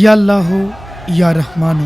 ইয়াল্লাহ ইয়া রহমান,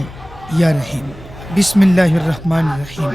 ইয়া রহিম। বিসমিল্লাহ রহমান রহিম।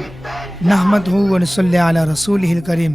নাহমদ হউসল্লা আলা রসুল করিম।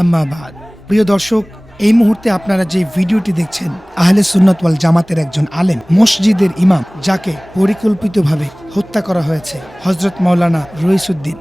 আম্মাবাদ প্রিয় দর্শক, এই মুহূর্তে আপনারা যে ভিডিওটি দেখছেন, আহলে সুন্নত ওয়াল জামাতের একজন আলেম, মসজিদের ইমাম, যাকে পরিকল্পিতভাবে হত্যা করা হয়েছে হজরত মাওলানা রইসুদ্দিন।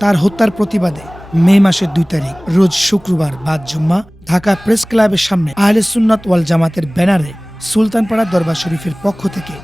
তার হত্যার প্রতিবাদে মে মাসের দুই তারিখ, রোজ শুক্রবার বাদ জুম্মা, ঢাকা প্রেস ক্লাবের সামনে আহলে সুন্নাত ওয়াল জামাতের ব্যানারে সুলতানপাড়া দরবার শরীফের পক্ষ থেকে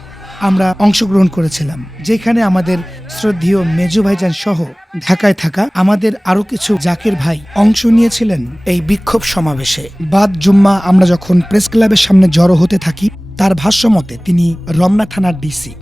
আমরা অংশগ্রহণ করেছিলাম, যেখানে আমাদের শ্রদ্ধেয় মেজু ভাইজান সহ ঢাকায় থাকা আমাদের আরও কিছু জাকির ভাই অংশ নিয়েছিলেন এই বিক্ষোভ সমাবেশে। বাদ জুম্মা আমরা যখন প্রেস ক্লাবের সামনে জড়ো হতে থাকি, তার ভাষ্য মতে তিনি রমনা থানার ডিসি।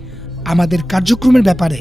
আমাদের কার্যক্রমের ব্যাপারে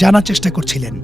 জানার চেষ্টা করছিলেন।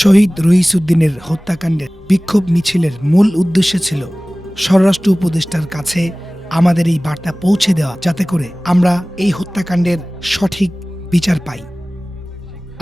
শহীদ রহিসুদ্দিনের হত্যাকাণ্ডের বিক্ষোভ মিছিলের মূল উদ্দেশ্য ছিল স্বরাষ্ট্র উপদেষ্টার কাছে আমাদের এই বার্তা পৌঁছে দেওয়া, যাতে করে আমরা এই হত্যাকাণ্ডের সঠিক বিচার পাই।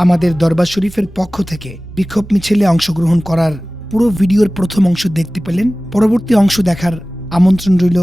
আমাদের দরবার শরীফের পক্ষ থেকে বিক্ষোভ মিছিলে অংশগ্রহণ করার পুরো ভিডিওর প্রথম অংশ দেখতে পেলেন। পরবর্তী অংশ দেখার আমন্ত্রণ রইল।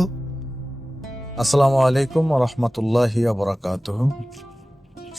আসসালামু আলাইকুম রহমতুল্লাহি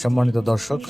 সম্মানিত দর্শক,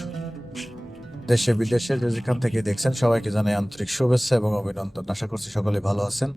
দেশে, বিদেশে যে যেখান থেকে দেখছেন সবাইকে জানাই আন্তরিক শুভেচ্ছা এবং অভিনন্দন। আশা করছি সকলে ভালো আছেন।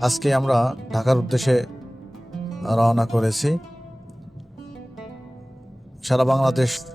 আজকে আমরা ঢাকার উদ্দেশ্যে রওনা করেছি। সারা বাংলাদেশ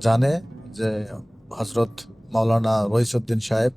জানে যে হজরত মাওলানা রইসুদ্দিন সাহেব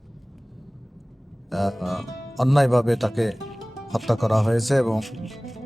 অন্যায়ভাবে তাকে হত্যা করা হয়েছে এবং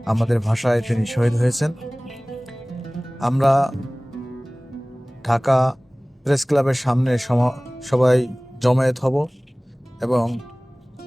আমাদের ভাষায় তিনি শহীদ হয়েছেন। আমরা ঢাকা প্রেস ক্লাবের সামনে সম- সবাই জমায়েত হব এবং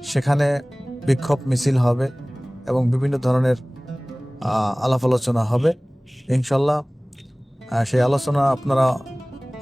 সেখানে বিক্ষোভ মিছিল হবে এবং বিভিন্ন ধরনের আলাপ আলোচনা হবে ইনশাল্লাহ সেই আলোচনা আপনারা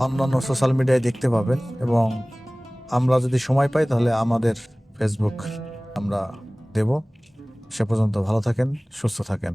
অন্যান্য সোশ্যাল মিডিয়ায় দেখতে পাবেন এবং আমরা যদি সময় পাই তাহলে আমাদের ফেসবুক আমরা দেব। সে পর্যন্ত ভালো থাকেন, সুস্থ থাকেন।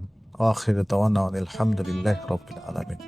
আখির দাওয়ানা আলহামদুলিল্লাহ রবিল আলমিন।